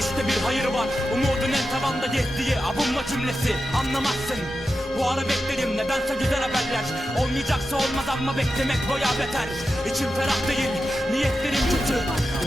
işte bir hayır var. Umudun en tavanda yettiği abunma cümlesi. Anlamazsın. Bu ara beklerim. Nedense güzel haberler. Olmayacaksa olmaz ama beklemek boya beter. İçim ferah değil. Niyetlerim kötü.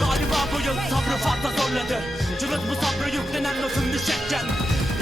Galiba bu yıl sabrı fazla zorladı. Cılız bu sabrı yüklenen lafın düşekken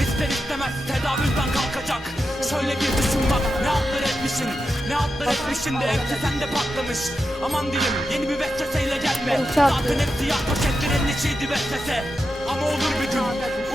İster istemez tedavülden kalkacak. Şöyle bir düşün bak ne altlar etmişsin? Ne altlar etmişsin de hepsi sende patlamış. Aman diyeyim yeni bir vesveseyle gelme. Zaten hep siyah poşetlerin içiydi vesvese Ama olur bir gün.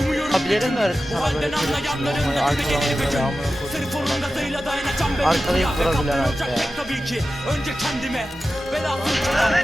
Umuyorum gün. mi öğretti sana böyle çocuk olmayı? Arkadan böyle amına Sırf onun gazıyla dayanacağım ben Arkalayıp Ve vurabilen kaptırılacak artık ya. tek tabii ki. Önce kendime. Belasız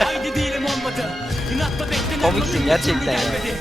haydi değilim olmadı. İnatla beklenen Komiksin gerçekten türlü ya. gelmedi.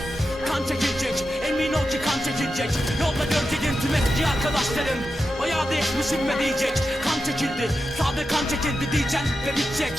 Kan çekilecek emin ol ki kan çekilecek Yolda göreceğin tüm eski arkadaşların Bayağı değişmişim ve diyecek. Kan çekildi. Sağda kan çekildi diyeceksin ve bitecek.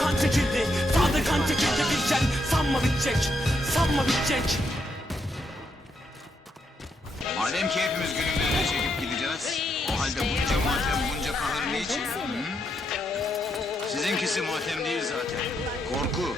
Kan çekildi. Sağda kan çekildi diyeceksin. Sanma bitecek. Sanma bitecek Madem ki hepimiz günümüzü çekip gideceğiz, o halde bunca matem, bunca kahır ne için? Sizinkisi matem değil zaten. Korku,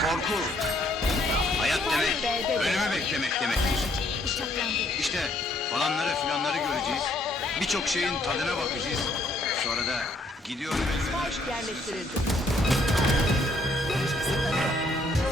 korku. Hayat demek, ölümü beklemek demektir. İşte falanları filanları göreceğiz. Birçok şeyin tadına bakacağız. Sonra da gidiyorum elveda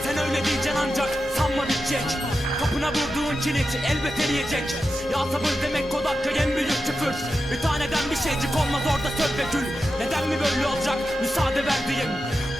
Sen öyle diyeceksin ancak Kapına vurduğun kilit elbet eriyecek. Ya sabır demek kod hakkı en büyük küfür. Bir taneden bir şeycik olmaz orada söz ve gül. Neden mi böyle olacak? Müsaade verdiğim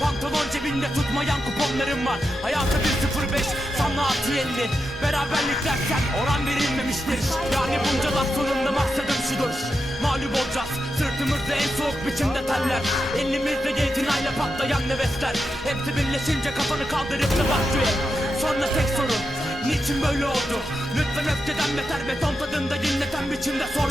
Pantolon cebinde tutmayan kuponlarım var. Hayata 105 sana artı 50 Beraberlik dersen oran verilmemiştir. Yani bunca laf sonunda maksadım şudur. Mağlup olacağız. Sırtımızda en soğuk biçimde teller. Elimizde yetinayla patlayan nefesler. Hepsi birleşince kafanı kaldırıp da şuraya. Sonra tek soru Niçin böyle oldu? Lütfen öfkeden beter beton tadında dinleten biçimde sor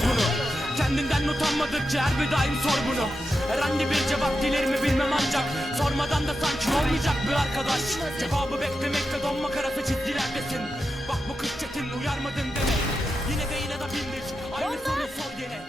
bunu. Kendinden utanmadıkça her bir daim sor bunu. Herhangi bir cevap gelir mi bilmem ancak Sormadan da sanki olmayacak bir arkadaş. Cevabı beklemekle donmak arası çizgilerdesin. Bak bu kız çetin uyarmadın demek. Yine de yine de bindik Aynı soru sor gene.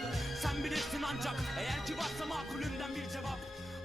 Sen bilirsin ancak Eğer ki varsa makulünden bir cevap.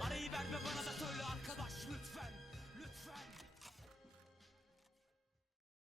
Arayı verme bana da söyle arkadaş